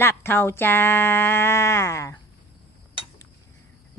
ลาบเทาจ้า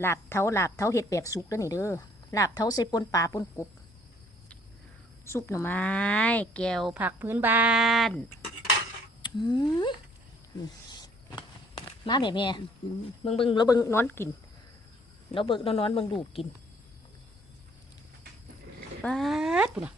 ลาบเทาลาบเทาเห็ดแบบสุกแล้วนี่เด้อลาบเทาใส่ปนปลาปนกบซุปหน่อไม้ แก้วผักพื้นบ้านมาแม่แม่เบิ่งเบิ่งแล้วเบิ่งนอนกินแล้วเบิ่งแล้วนอนเบิ่งดูกกินป๊าดปุ่นอะ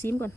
ซิมก่อน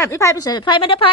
ไฟไอ้ไฟไปเสียไฟไม่ได้ไฟ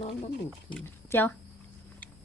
นอนมันลูกกินเจียว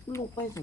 มันลูกไปสิ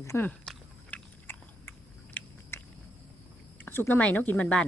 ซุปน้ำใหม่น้องกินมันบ้าน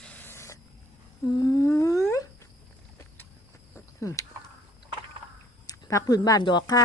ๆอืมอืมผักพื้นบ้านดอกค่ะ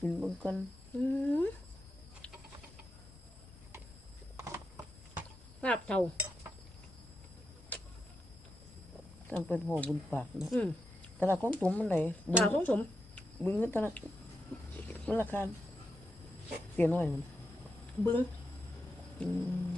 กินเบิ่งกันอืม ลาบเทาตั้งเป็นหัวบุญปากเนาะอืมแต่ละของผมมันไหนปลาสมสมบึงเงินแต่ละมันราคาเสียน้อยมันบึ้งอืม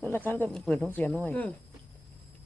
มันราคาก็เปิดท้องเสียน้อยอืม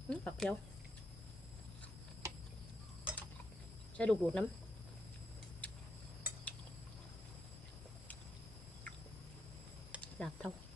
อืมผักเจียวใช้ดูกดูดน้ำลาบเทาอืม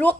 ลวก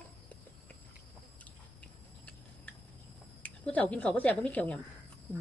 ผู้เจ้ากินเขาวก็แซ่บก็มีเขียวหยำอื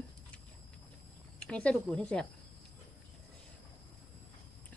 มให้ใส่ดูกดูดให้แซ่บ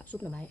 ซุปหน่อไม้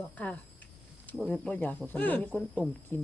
ดอกค่ะบ่เฮ็ดบ่อยากหรอกสมมติมีคนต้มกิน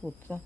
สุดซะ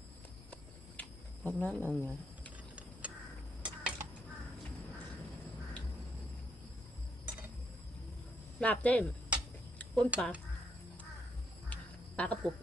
พักนั้นเอะไร ลาบเต้มก้นปลาปลากระปุก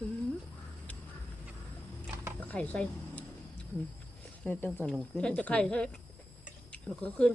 อืมตะไคร่ใส่ได้ตั้งแต่ลงขึ้นใส่ตะไคร่ใส่แล้วก็ขึ้น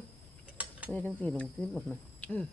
ได้ตั้งแต่ลงขึ้นหมดนะอืม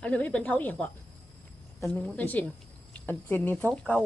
อันนี้ไม่ได้เป็นเท้าอหย่างก่อนอันนึงมันเป็นสินอันเจนนี่เท่าเก้า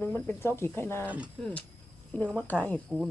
อืมเท่าอันนึงมันเป็นเท่าขี้ไข่น้อืมำเนื้อมะขามเห็ดกูล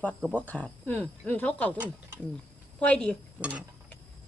ฟักก็บ่ขาด อืมอืมเท้าเก่าจังอืมค่อยดี นั่นแหละ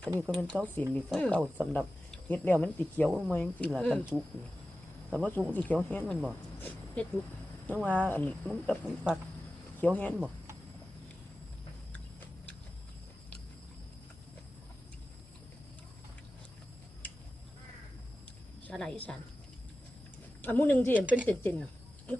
อันนี้ก็เป็นเท่าเสียนนี่เท่าอืม เก่าสำหรับเห็ดแล้วมันติเขียวลงมาจังซี่ล่ะอืมกันสุกนี่แต่ว่าสุกสิเขียวแห้งมันบ่เล็ดลุกนึกว่าอันนี้มันกับมันฟักเขียวแห้งบ่สาหร่ายอีสาน อันหมูหนึ่งที่เห็นเป็นเส้นๆน่ะ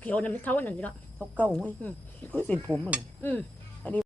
เขียวๆนั่นไม่เท่าอันนั้นอยู่แล้วเท่าเก้าเว้ยอืม คือเส้นผมอะอืมเ